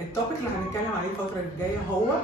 ال topic اللي هنتكلم عليه الفترة الجاية هو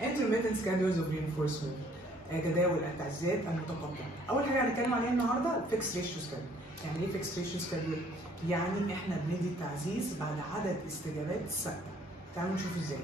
intermittent schedules of reinforcement آه، جداول التعزيزات المتقطعة. أول حاجة هنتكلم عليها النهاردة fixed ratio schedule. يعني إيه fixed ratio schedule؟ يعني إحنا بندي التعزيز بعد عدد استجابات ثابتة. تعالوا نشوف إزاي.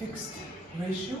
fixed ratio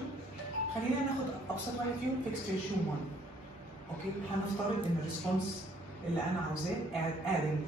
خلينا ناخد أبسط واحد فيهم fixed ratio 1. أوكي؟ هنفترض إن ال response اللي أنا عاوزاه add- adding.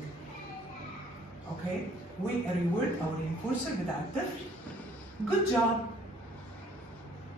أوكي؟ وال reward أو ال reinforcer بتاع الطفل. Good job.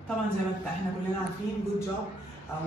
طبعا زي ما إحنا كلنا عارفين good job أو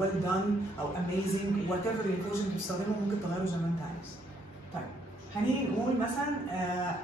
well done أو amazing. Whatever reinforcement بتستخدمه ممكن تغيره زي ما انت عايز. طيب هنيجي نقول مثلا آه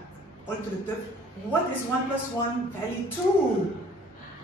قلت للطفل what is 1 plus 1 فقال لي 2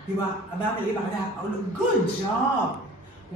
يبقى بعمل إيه بعدها؟ أقول له good job.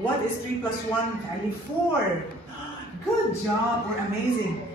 What is 3 plus 1 فقال لي 4 good job. Or amazing.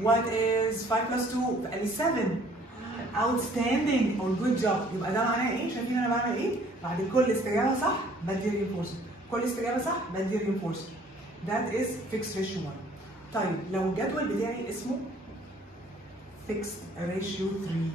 What is 5 plus 2 فقال لي 7 outstanding. Or good job. يبقى ده معناه إيه؟ شايفين أنا بعمل إيه؟ بعد كل استجابة صح؟ بدي reinforcer كل استجابة صح؟ بدي reinforcer that is fixed ratio 1 طيب لو الجدول بتاعي اسمه fixed ratio 3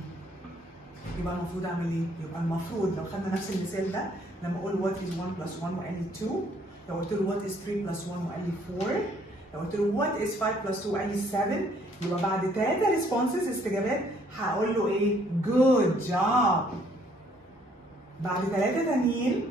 يبقى المفروض أعمل إيه؟ يبقى المفروض لو خدنا نفس المثال ده لما أقول what is 1 plus 1 وقال لي 2 لو قلت له what is 3 plus 1 وقال لي 4 لو قلت له what is 5 plus 2 وقال لي 7 يبقى بعد ثلاثة ريسبونسز استجابات هقول له إيه؟ good job. بعد ثلاثة تانيين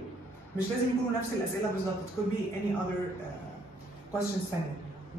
مش لازم يكونوا نفس الأسئلة بالظبط it could be any other uh, questions ثانية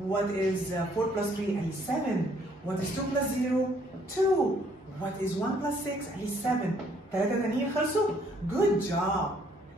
what is uh, 4 plus 3 قال لي 7 what is 2 plus 0 2 what is 1 plus 6 قال لي 7 ثلاثة تانيين خلصوا good job.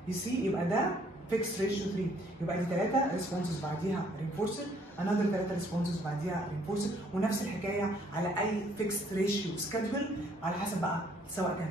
You see يبقى ده fixed ratio 3 يبقى دي ثلاثة responses بعديها reinforcer another ثلاثة responses بعديها reinforcer ونفس الحكاية على أي fixed ratio schedule على حسب بقى سواء كان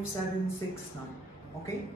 5 7 6 9 أوكي?